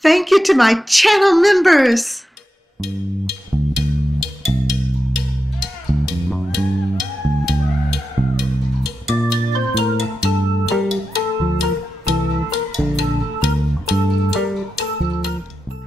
Thank you to my channel members.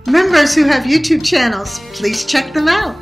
Members who have YouTube channels, please check them out.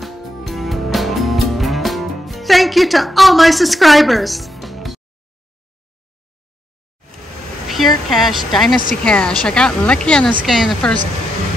Thank you to all my subscribers. Pure Cash Dynasty Cash. I got lucky on this game the first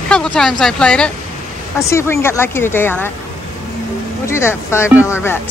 couple times I played it. Let's see if we can get lucky today on it. We'll do that $5 bet.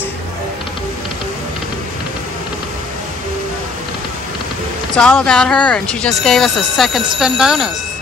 It's all about her and she just gave us a second spin bonus.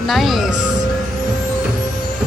Nice.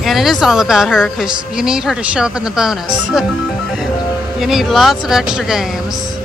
And it is all about her because you need her to show up in the bonus. you need lots of extra games.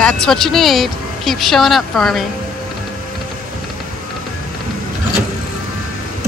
That's what you need. Keep showing up for me.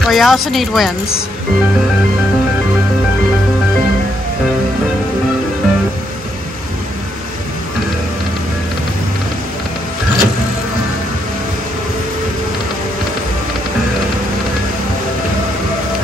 Well, you also need wins.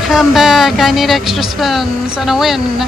Come back, I need extra spins and a win.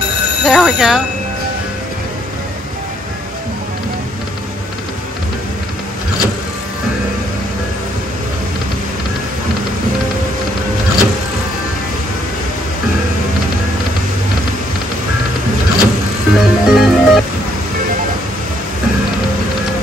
There we go.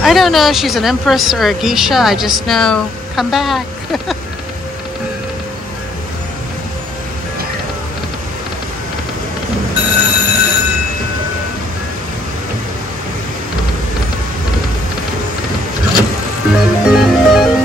I don't know if she's an empress or a geisha. I just know, come back.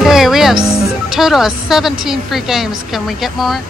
okay, we have total of 17 free games. Can we get more?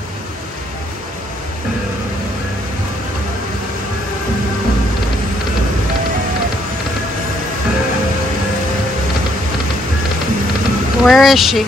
Where is she?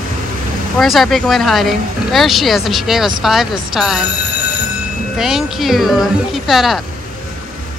Where's our big win hiding? There she is, and she gave us five this time. Thank you. Keep that up.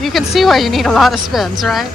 You can see why you need a lot of spins, right?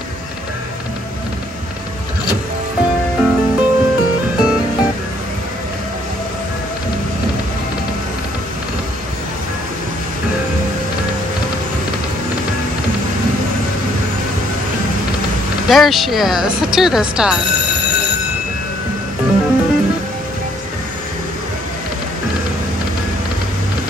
There she is, two this time.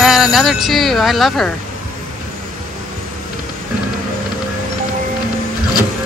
And another two. I love her.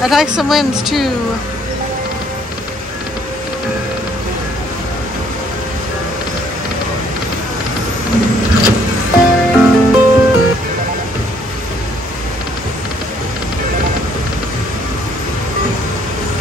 I'd like some wins too.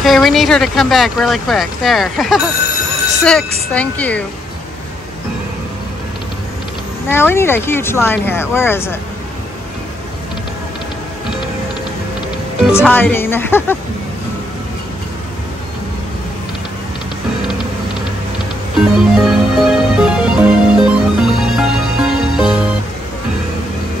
Okay, we need her to come back really quick. There. Six, thank you. Now we need a huge line hit. Where is it? It's hiding.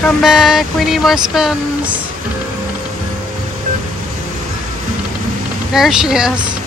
Come back, we need more spins. There she is.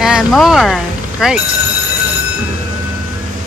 and more. Great.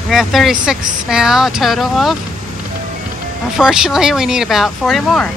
We have 36 now, a total of. Unfortunately, we need about 40 more.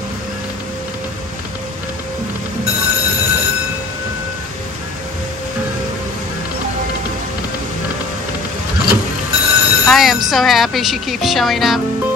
I am so happy she keeps showing up.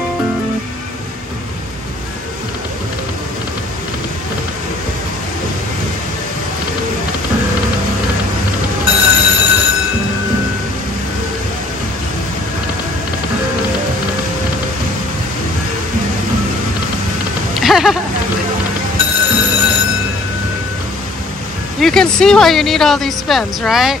can see why you need all these spins, right?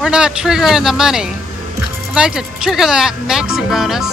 We're not triggering the money. I'd like to trigger that maxi bonus.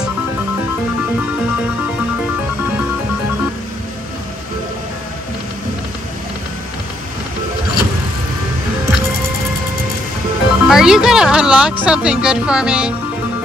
Are you gonna unlock something good for me?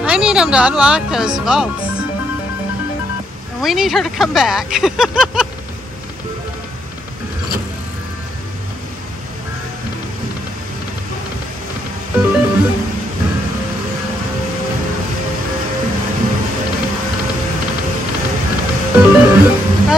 I need him to unlock those vaults. We need her to come back.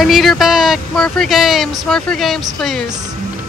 I need her back. More free games. More free games, please.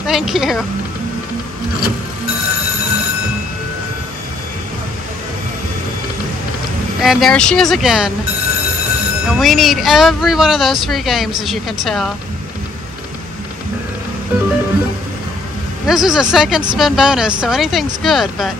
Thank you. And there she is again. And we need every one of those free games, as you can tell. This is a second spin bonus, so anything's good, but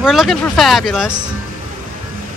we're looking for fabulous.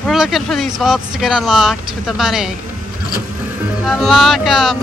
We're looking for these vaults to get unlocked with the money. Unlock them.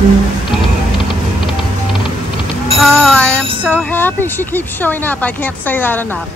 Oh, mm. Oh, I am so happy she keeps showing up. I can't say that enough.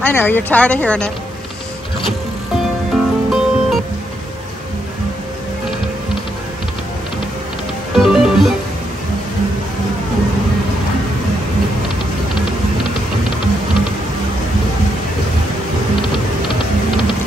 I know, you're tired of hearing it.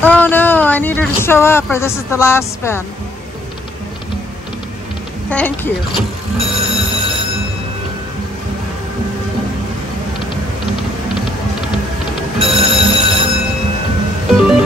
Oh no, I need her to show up or this is the last spin. Thank you.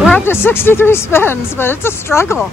We're up to 63 spins, but it's a struggle.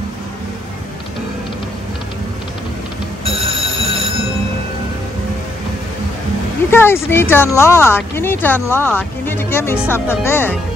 You guys need to unlock. You need to unlock. You need to give me something big.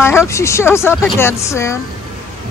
I hope she shows up again soon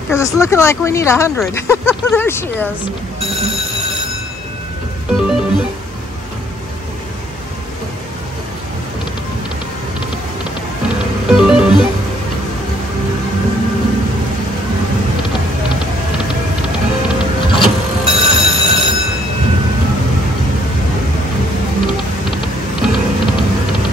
because it's looking like we need a hundred. there she is.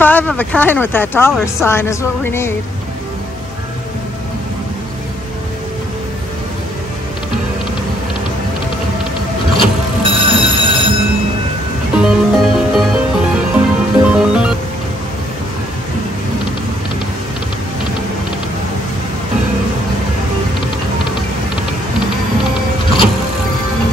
Five of a kind with that dollar sign is what we need.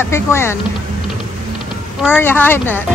That big win. Where are you hiding it?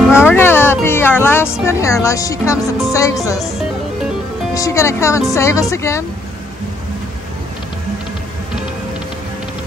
well, we're gonna be our last spin here unless she comes and saves us. Is she gonna come and save us again?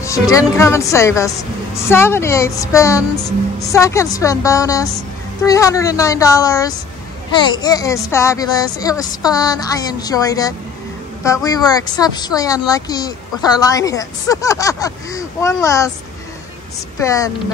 She didn't come and save us. 78 spins, second spin bonus, $309. Hey, it is fabulous. It was fun. I enjoyed it. But we were exceptionally unlucky with our line hits. One last spin.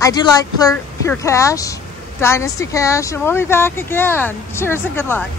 I do like Pure, Cash, Dynasty Cash, and we'll be back again. Cheers and good luck.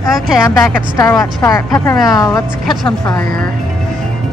Okay, I'm back at Star Watch Fire at Peppermill. Let's catch on fire.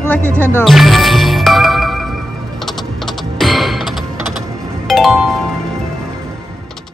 Lucky $10.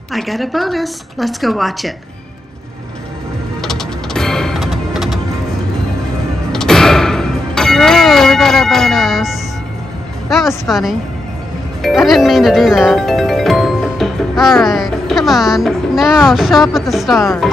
I got a bonus. Let's go watch it. That was funny. I didn't mean to do that. Alright, come on. Now, show up with the stars.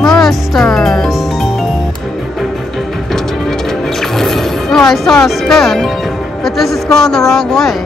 More stars. Oh, I saw a spin, but this is going the wrong way.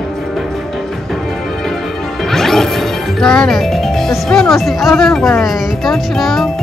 Darn it. The spin was the other way, don't you know?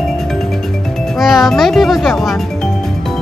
Well, maybe we'll get one.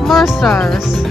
More stars.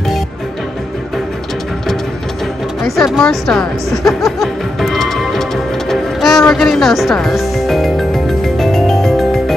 I said more stars. and we're getting no stars.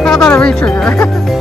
How about a retrigger?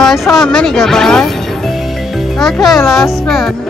I saw a mini go by. Okay, last spin.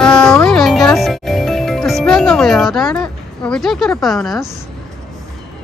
Oh, we didn't get a to spin the wheel, darn it. Well, we did get a bonus.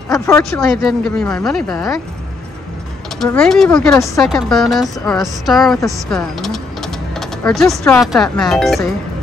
Unfortunately, it didn't give me my money back. But maybe we'll get a second bonus or a star with a spin. Or just drop that maxi.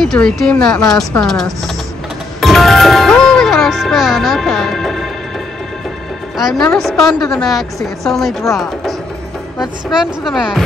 Need to redeem that last bonus. Oh, we got our spin, okay. I've never spun to the maxi, it's only dropped. Let's spin to the maxi.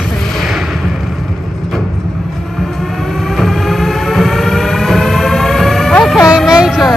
Okay, major.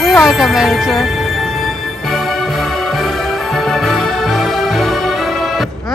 We like a major.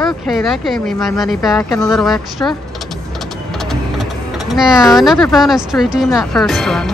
Okay, that gave me my money back and a little extra. Now, another bonus to redeem that first one.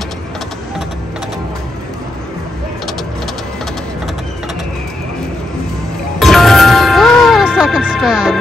Oh, a second spin.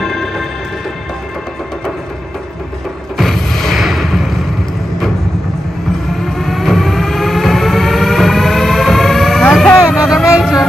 Okay, another major.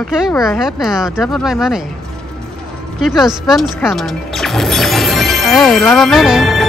Okay, we're ahead now. Doubled my money. Keep those spins coming. Hey, love a mini.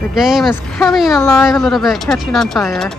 The game is coming alive a little bit, catching on fire.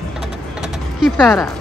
Keep that up.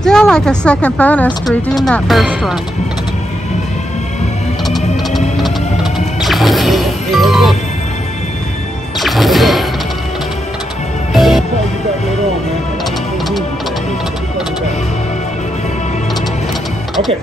Still like a second bonus to redeem that first one. Okay.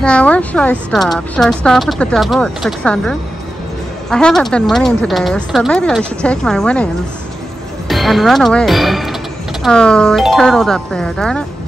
Now, where should I stop? Should I stop at the double at 600? I haven't been winning today, so maybe I should take my winnings and run away. Oh, it turtled up there, darn it.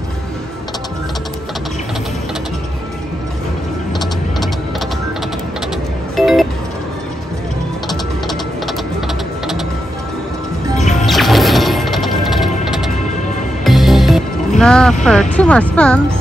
Now for two more spins.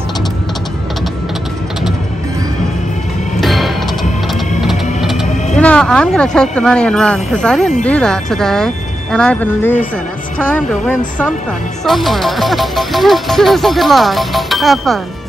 You know, I'm to take the money and run because I didn't do that today and I've been losing. It's time to win something somewhere. Cheers and good luck. Have fun.